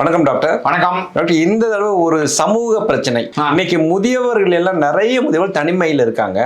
வணக்கம் டாக்டர். வணக்கம். டாக்டர் இந்த தடவை ஒரு சமூக பிரச்சனை. இன்னைக்கு முதியவர்கள் எல்லாம் நிறைய முதியவர்கள் தனிமையில் இருக்காங்க.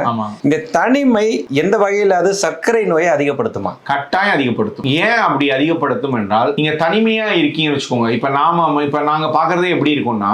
இந்த தனிமை எந்த வகையில் அது சர்க்கரை நோயை அதிகப்படுத்துமா? கட்டாயம் அதிகப்படுத்தும். ஏன் அப்படி அதிகப்படுத்தும் என்றால் நீங்க தனிமையா இருக்கீங்கன்னு வச்சுக்கோங்க. இப்ப நாம இப்ப நாங்க பாக்குறதே எப்படி இருக்கும்னா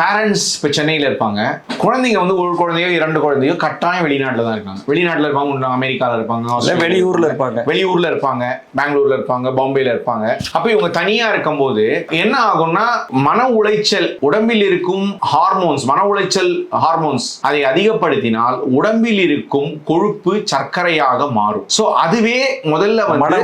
பேரண்ட்ஸ் இப்ப சென்னையில இருப்பாங்க. குழந்தைங்க வந்து ஒரு குழந்தையோ இரண்டு குழந்தையோ கட்டாயம் வெளிநாட்டுல தான் இருக்காங்க. வெளிநாட்டுல இருப்பாங்க அமெரிக்கால இருப்பாங்க வெளியூர்ல இருப்பாங்க. வெளியூர்ல இருப்பாங்க பெங்களூர்ல இருப்பாங்க பாம்பேல இருப்பாங்க. அப்ப இவங்க தனியா இருக்கும்போது என்ன ஆகும்னா மன உளைச்சல் உடம்பில் இருக்கும் ஹார்மோன்ஸ் மன உளைச்சல் ஹார்மோன்ஸ் அதை அதிகப்படுத்தினால் உடம்பில் இருக்கும் கொழுப்பு சர்க்கரையாக மாறும். சோ அதுவே முதல்ல மன.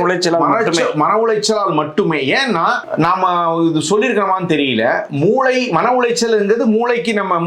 உளைச்சல்- மன உளைச்சலால் மட்டுமே. ஏன்னா நாம இது சொல்லியிருக்கிறோமான்னு தெரியல. மூளை மன உளைச்சல்ங்கிறது மூளைக்கு நம்ம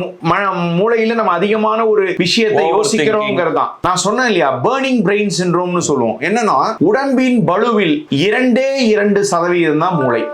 மூளையில நம்ம அதிகமான ஒரு விஷயத்தை. யோசிக்கிறோங்கிறது தான் நான் சொன்னேன் இல்லையா? பேர்னிங் பிரெயின் சிண்ட்ரோம்னு சொல்லுவோம். என்னன்னா உடம்பின் பளுவில் இரண்டே இரண்டு சதவீதம் தான் மூளை.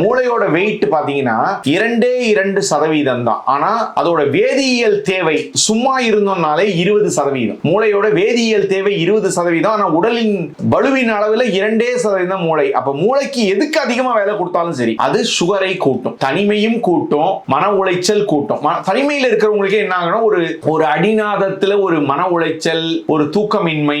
மூளையோட வெயிட் பாத்தீங்கன்னா இரண்டே இரண்டு சதவீதம் தான். ஆனா அதோட வேதியியல் தேவை சும்மா இருந்தோம்னாலே இருபது சதவீதம். மூளையோட வேதியியல் தேவை இருபது சதவீதம். ஆனா உடலின் பளுவின் அளவுல இரண்டே சதவீதம் மூளை. அப்ப மூளைக்கு எதுக்கு அதிகமா வேலை கொடுத்தாலும் சரி அது சுகரை கூட்டும் தனிமையும் கூட்டும் மன உளைச்சல் கூட்டும். தனிமையில இருக்கிறவங்களுக்கு என்ன ஆகும்னா ஒரு ஒரு அடிநாதத்துல ஒரு மன உளைச்சல் ஒரு தூக்கமின்மை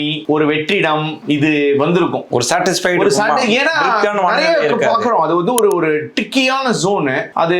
ஒரு வெற்றிடம் இது வந்திருக்கும். ஒரு சாட்டிஸ்ஃபைடு ஒரு சண்டை ஏன்னா நிறைய அது வந்து ஒரு ஒரு ட்ரிக்கியான ஜோனு அது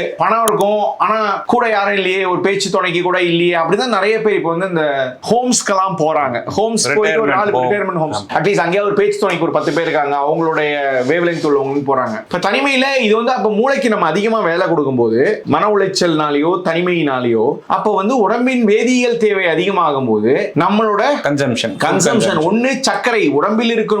பணம் இருக்கும். ஆனா கூட யாரும் இல்லையே. ஒரு பேச்சு துணைக்கு கூட இல்லையே. அப்படிதான் நிறைய பேர் இப்போ வந்து இந்த ஹோம்ஸ்க்கெல்லாம் போறாங்க. ஹோம்ஸ் போயிட்டு ஒரு நாலு. ரிட்டையர்மெண்ட் ஹோம்ஸ் அட்லீஸ்ட் அங்கேயே ஒரு பேச்சு துணைக்கு ஒரு பத்து பேர் இருக்காங்க. அவங்களுடைய வேவ்லெங்த் உள்ளவங்க போறாங்க. இப்ப தனிமையில இது வந்து அப்ப மூளைக்கு நம்ம அதிகமா வேலை கொடுக்கும்போது மன உளைச்சல்னாலயோ தனிமையினாலேயோ அப்ப வந்து உடம்பின் வேதியியல் தேவை அதிகமாகும் போது நம்மளோட கன்சம்ஷன் கன்சம்ஷன் ஒண்ணு சர்க்கரை. உடம்பில் இருக்கிற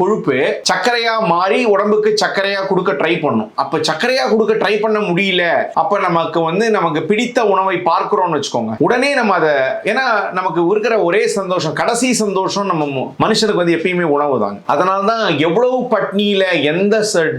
கொழுப்பு சர்க்கரையா மாறி உடம்புக்கு சர்க்கரையா கொடுக்க ட்ரை பண்ணும். அப்ப சர்க்கரையா கொடுக்க ட்ரை பண்ண முடியல. அப்ப நமக்கு வந்து நமக்கு பிடித்த உணவை பார்க்கிறோம்னு வச்சுக்கோங்க. உடனே நம்ம அதை ஏன்னா நமக்கு இருக்கிற ஒரே சந்தோஷம் கடைசி சந்தோஷம் நம்ம மனுஷனுக்கு வந்து எப்பயுமே உணவு தாங்க அதனால தான் எவ்வளவு பட்னியில எந்த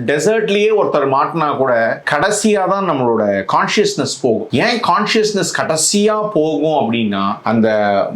டெசர்ட்லயே ஒருத்தர் மாட்டினா கூட கடைசியா தான் நம்மளோட கான்சியஸ்னஸ் போகும். ஏன் கான்சியஸ்னஸ் கடைசியா போகும் அப்படின்னா அந்த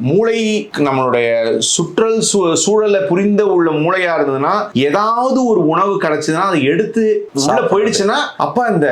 மூளை நம்மளுடைய சுற்றல் சூழலை புரிந்த உள்ள மூளையா இருந்ததுன்னா ஏதாவது ஒரு உணவு கிடைச்சதுன்னா அதை எடுத்து உள்ள. போயிடுச்சுன்னா அப்ப அந்த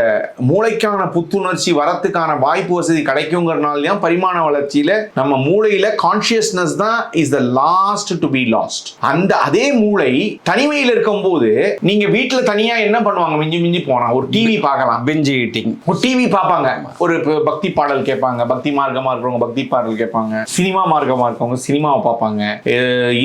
மூளைக்கான புத்துணர்ச்சி வரத்துக்கான வாய்ப்பு வசதி கிடைக்குங்கிறனால தான் பரிமாண வளர்ச்சியில நம்ம மூளையில கான்சியஸ்னஸ் தான் is the last to be lost அந்த அதே மூளை தனிமையில் இருக்கும்போது நீங்க வீட்டுல தனியா என்ன பண்ணுவாங்க? மிஞ்சி மிஞ்சி போனா ஒரு டிவி பார்க்கலாம். பிஞ்சி ஈட்டிங் ஒரு டிவி பார்ப்பாங்க. ஒரு பக்தி பாடல் கேட்பாங்க. பக்தி மார்க்கமா இருக்கிறவங்க பக்தி பாடல் கேட்பாங்க. சினிமா மார்க்கமா இருக்கவங்க சினிமாவை பார்ப்பாங்க.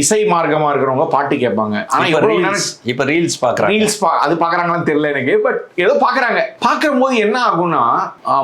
இசை மார்க்கமா இருக்கிறவங்க பாட்டு கேட்பாங்க. ஆனா இப்ப ரீல்ஸ் பாக்குறாங்க ரீல்ஸ் அது பாக்குறாங்களான்னு தெரியல எனக்கு பட் ஏதோ பாக்குறாங்க பார்க்கும்போது என்ன ஆகும்னா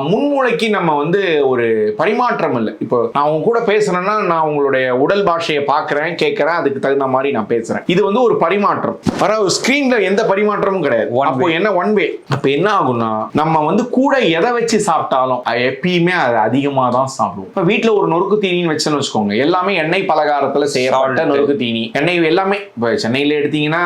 முன்மூளைக்கு நம்ம வந்து ஒரு பரிமாற்றம் இல்லை. இப்போ நான் உங்க கூட பேசுறேன்னா நான் உங்களுடைய உடல் பாஷையை பார்க்கறேன் கேட்கறேன் அதுக்கு தகுந்த மாதிரி நான் பேசுறேன். இது வந்து ஒரு பரிமாற்றம். வர ஸ்கிரீன்ல எந்த பரிமாற்றமும் கிடையாது. அப்போ என்ன ஒன் வே அப்ப என்ன ஆகும்னா நம்ம வந்து கூட எதை வச்சு சாப்பிட்டாலும் எப்பயுமே அது அதிகமா தான் சாப்பிடுவோம். இப்ப வீட்ல ஒரு நொறுக்கு தீனின்னு வச்சுன்னு வச்சுக்கோங்க. எல்லாமே எண்ணெய் பலகாரத்துல செய்யப்பட்ட. நொறுக்கு தீனி. எண்ணெய் எல்லாமே இப்ப சென்னையில எடுத்தீங்கன்னா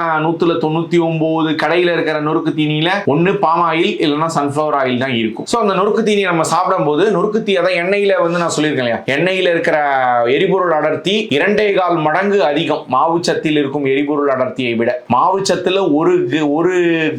நூத்துல தொண்ணூத்தி ஒன்பது கடையில இருக்கிற நொறுக்கு தீனியில ஒன்று பாம் ஆயில் இல்லைன்னா சன்ஃப்ளவர் ஆயில் தான் இருக்கும். ஸோ அந்த நொறுக்கு தீனி நம்ம சாப்பிடும்போது நொறுக்கு தீ அதான் எண்ணெயில் வந்து நான் சொல்லியிருக்கேன் இல்லையா? எண்ணெயில் இருக்கிற எரிபொருள் அடர்த்தி இரண்டே கால் மடங்கு அதிகம். மாவுச்சத்தில் இருக்கும் எரிபொருள் அடர்த்தியை விட. மாவுச்சத்தில் ஒரு ஒரு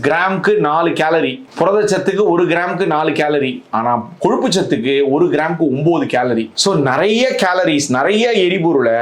கிராமுக்கு நாலு கேலரி புரதச்சத்துக்கு ஒரு கிராமுக்கு நாலு கேலரி ஆனால் கொழுப்பு சத்துக்கு ஒரு கிராமுக்கு ஒம்பது கேலரி ஸோ நிறைய கேலரிஸ் நிறைய எரிபொருளை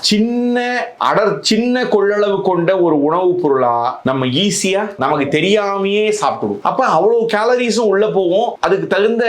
சின்ன அடர் சின்ன கொள்ளளவு கொண்ட ஒரு உணவுப் பொருளா நம்ம ஈஸியா நமக்கு தெரியாமையே சாப்பிடுவோம். அப்ப அவ்வளவு கேலரிஸும் உள்ள போகும். அதுக்கு தகுந்த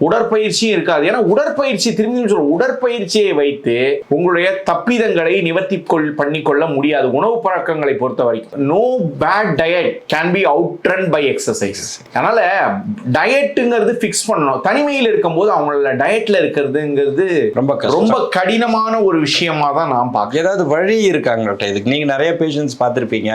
உடற்பயிற்சியும் இருக்காது. ஏன்னா உடற்பயிற்சி திரும்பி சொல்றோம் உடற்பயிற்சியை வைத்து உங்களுடைய தப்பிதங்களை நிவர்த்தி கொள் பண்ணிக்கொள்ள முடியாது. உணவு பழக்கங்களை பொறுத்த வரைக்கும். No bad diet can be outrun by exercise அதனால டயட்டுங்கிறது ஃபிக்ஸ் பண்ணணும். தனிமையில் இருக்கும்போது அவங்களோட டயட்ல இருக்கிறதுங்கிறது ரொம்ப. ரொம்ப கடினமான ஒரு விஷயமா தான் நான் பார்க்கிறேன் ஏதாவது வழி இருக்காங்க டாக்டர். இதுக்கு நீங்க நிறைய பேஷண்ட்ஸ் பார்த்திருப்பீங்க.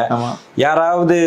யாராவது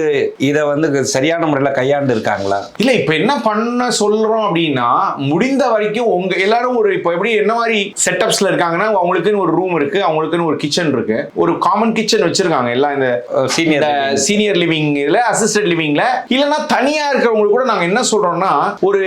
இத வந்து சரியான முறையில் கையாண்டு இருக்காங்களா? இல்ல இப்ப என்ன பண்ண சொல்றோம் அப்படின்னா முடிந்த வரைக்கும் உங்க எல்லாரும் ஒரு இப்ப எப்படி என்ன மாதிரி செட்டப்ஸ்ல இருக்காங்கன்னா அவங்களுக்குன்னு ஒரு ரூம் இருக்கு அவங்களுக்குன்னு ஒரு கிச்சன் இருக்கு. ஒரு காமன் கிச்சன் வச்சிருக்காங்க எல்லாம் இந்த சீனியர் சீனியர் லிவிங் இதுல அசிஸ்டட் லிவிங்ல இல்லைன்னா தனியா இருக்கிறவங்களுக்கு கூட நாங்க என்ன சொல்றோம்னா ஒரு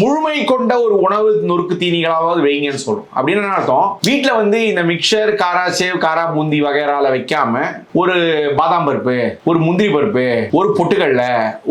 முழுமை கொண்ட ஒரு உணவு நொறுக்கு தீனிகளாவது வைங்கன்னு சொல்றோம். அப்படின்னு என்ன அர்த்தம்? வீட்ல வந்து இந்த மிக்சர் மிக்சர் காரா சேவ் காரா பூந்தி வகைறால வைக்காம ஒரு பாதாம் பருப்பு ஒரு முந்திரி பருப்பு ஒரு பொட்டுக்கடல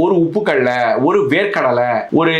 ஒரு உப்புக்கடல ஒரு வேர்க்கடலை ஒரு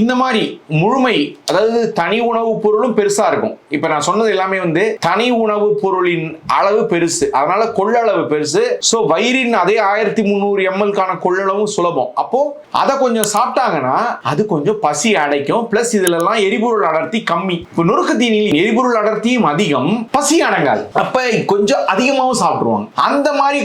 இந்த மாதிரி முழுமை அதாவது தனி உணவு பொருளும் பெருசா இருக்கும். இப்ப நான் சொன்னது எல்லாமே வந்து தனி உணவு பொருளின் அளவு பெருசு. அதனால கொள்ளளவு பெருசு. ஸோ வயிறின் அதே ஆயிரத்தி முந்நூறு எம்எல்கான கொள்ளளவும் சுலபம். அப்போ அதை கொஞ்சம் சாப்பிட்டாங்கன்னா அது கொஞ்சம் பசி அடைக்கும். பிளஸ் இதுல எல்லாம் எரிபொருள் அடர்த்தி கம்மி. இப்போ நொறுக்கு தீனியில் எரிபொருள் அடர்த்தியும் அதிகம். பசி அடங்காது. அப்ப கொஞ்சம் அதிகமாகவும் சாப்பிடுவாங்க அந்த மாதிரி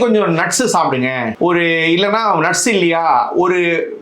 கொஞ்சம் நட்ஸ் சாப்பிடுங்க. ஒரு இல்லைன்னா நட்ஸ் இல்லையா? ஒரு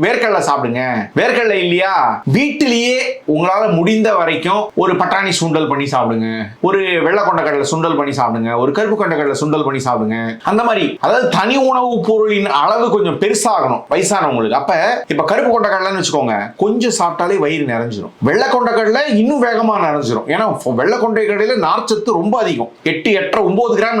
வேர்க்கடலை சாப்பிடுங்க. வேர்க்கடலை இல்லையா? வீட்டிலேயே உங்களால முடிந்த வரைக்கும் ஒரு பட்டாணி சுண்டல் பண்ணி சாப்பிடுங்க. ஒரு வெள்ளை கொண்டக்கடலை சுண்டல் பண்ணி சாப்பிடுங்க. ஒரு கருப்பு கொண்டக்கடலை சுண்டல் பண்ணி சாப்பிடுங்க. அந்த மாதிரி. அதாவது தனி உணவு பொருளின் அளவு கொஞ்சம் பெருசாகணும் வயசானவங்களுக்கு. அப்ப இப்ப கருப்பு கொண்டக்கடலைன்னு வச்சுக்கோங்க. கொஞ்சம் சாப்பிட்டாலே வயிறு நிறைஞ்சிரும். வெள்ளை கொண்டக்கடலை இன்னும் வேகமா நிறைஞ்சிரும். ஏன்னா வெள்ளை கொண்டக்கடலையில நார்ச்சத்து ரொம்ப ரொம்ப அதிகம். எட்டு எட்டரை ஒன்பது கிராம்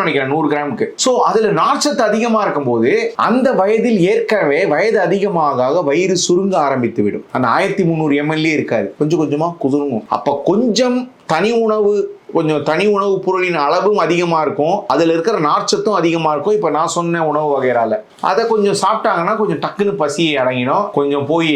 நினைக்கிறேன் நூறு கிராமுக்கு. ஸோ அதில் நார்ச்சத்து அதிகமாக இருக்கும்போது அந்த வயதில் ஏற்கனவே வயது அதிகமாக வயிறு சுருங்க ஆரம்பித்து விடும் அந்த ஆயிரத்தி முந்நூறு எம்எல்ஏ இருக்காது. கொஞ்சம் கொஞ்சமாக குதிருங்கும் அப்போ கொஞ்சம் தனி உணவு கொஞ்சம் தனி உணவு பொருளின் அளவும் அதிகமா இருக்கும். அதுல இருக்கிற நார்ச்சத்தும் அதிகமா இருக்கும். இப்ப நான் சொன்ன உணவு வகைரால அதை கொஞ்சம் சாப்பிட்டாங்கன்னா கொஞ்சம் டக்குன்னு பசி அடங்கிடும். கொஞ்சம் போய்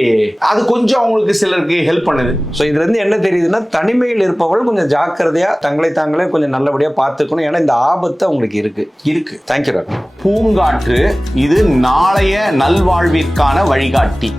அது கொஞ்சம் அவங்களுக்கு சிலருக்கு ஹெல்ப் பண்ணுது. ஸோ இதுல இருந்து என்ன தெரியுதுன்னா தனிமையில் இருப்பவர்கள் கொஞ்சம் ஜாக்கிரதையா தங்களை தாங்களே கொஞ்சம் நல்லபடியா பார்த்துக்கணும். ஏன்னா இந்த ஆபத்து அவங்களுக்கு இருக்கு. இருக்கு. தேங்க்யூ டாக்டர் பூங்காற்று இது நாளைய நல்வாழ்விற்கான வழிகாட்டி.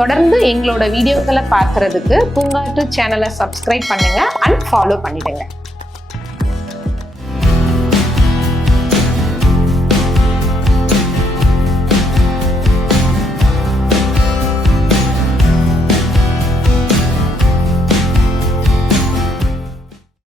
தொடர்ந்து எங்களோட வீடியோக்களை பார்க்கறதுக்கு பூங்காற்று சேனலை சப்ஸ்கிரைப் பண்ணுங்க அண்ட் ஃபாலோ பண்ணிடுங்க.